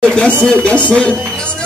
That's it, that's it.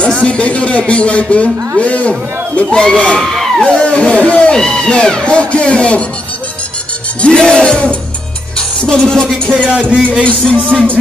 That's it. They know that beat right there. Yeah. Look that right. Yeah, yeah, okay. Yeah. It's motherfucking K-I-D-A-C-C-G.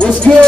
What's good?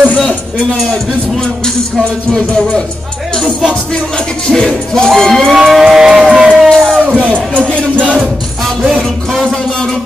And uh, this one, we just call it Toys R Us. The fuck's feeling like a kid? Fuck it. Yeah. Yo,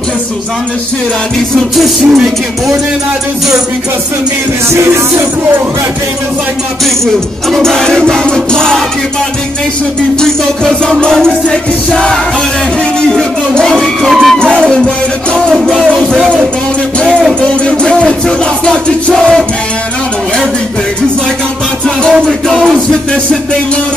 cars, I love them pistols. I'm the shit, I need some tissue. Making more than I deserve because to me this shit is simple. Rap game is like my big wheel. I'ma ride around the block. And my nickname should be Rico cause I'm always taking shots. All that Henny, Hypno, Rolling, Coke, and Grab away. The couple runnels, ever roll and break the mold and rip until I start to choke. Man, I know everything, just like I'm about to oh, overdose. Spit that shit, they love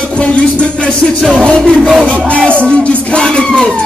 to quote. You spit that shit, your homie up ass and you just kinda grow.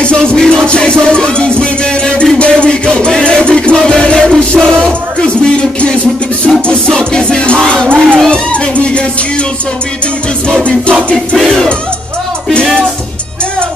We get pesos, we don't chase those. Cause these women everywhere we go, man, every club and every show. Cause we the kids with them super suckers and high we up. And we got skills, so we do just what we fucking feel. Bitch.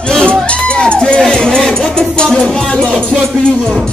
Yeah. Goddamn, hey, hey, what the fuck do I love? What the fuck do you love?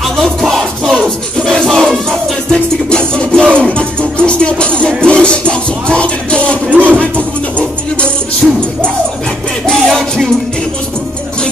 I love cars, clothes, the best hoes. Pop that sticks, take a breath on the blow. About to go push, no, about to go push. Talk so tall, gonna go off the roof. I fuck with the hook, and you roll up the shoe. Back, back, BRQ.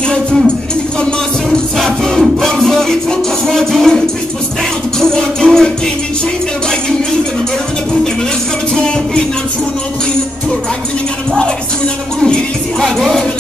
Anyone's proof, cling on through. In the club, my suit, tattoo. Bums up, eat drunk, that's what I do. Bitch, bust down, the crew on through. Game and change, that right, you music. And I'm murdering the booth, and let's come to a beat. I'm true, no clean, to a right. Then I gotta move like a semen out of moon. Get easy, hot, good.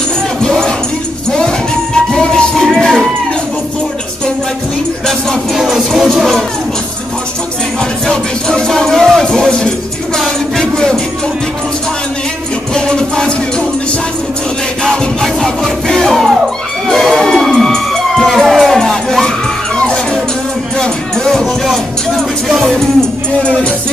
That's my Florida sports club. Harsh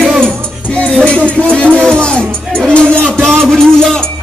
What the fuck you like? What do you want, dog? What do you want?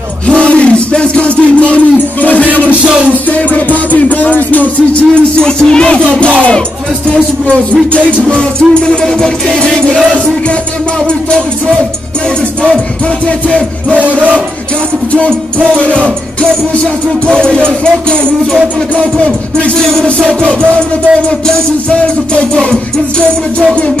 Honeys, best constant money. Go ahead with the show. Stay with the popping bonus. No CG and shit. Knows I'm ball. Fresh station bros. We dangerous. Two minute motherfuckers can't hang with us. We got them out. We focus drugs. Blaze this stuff. 110, blow it up. Got the patrol. Pull it up. Couple of shots it up. Fuck on. We was up on the coco. Mixed in with a soco. Love the ball with passion. Signs of. Cause it's good for the joker.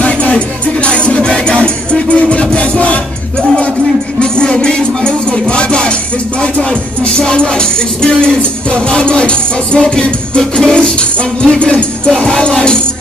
Night. Take a night to the bad guy. Big green when I pass by. Let me rock clean, look real mean, my hoes go bye-bye. It's my time to shine right, experience the highlight. I'm smoking the kush, I'm living the highlights.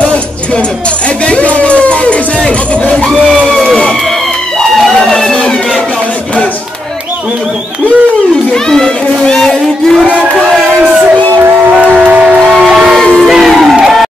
Look, hey, thank y'all motherfuckers, hey.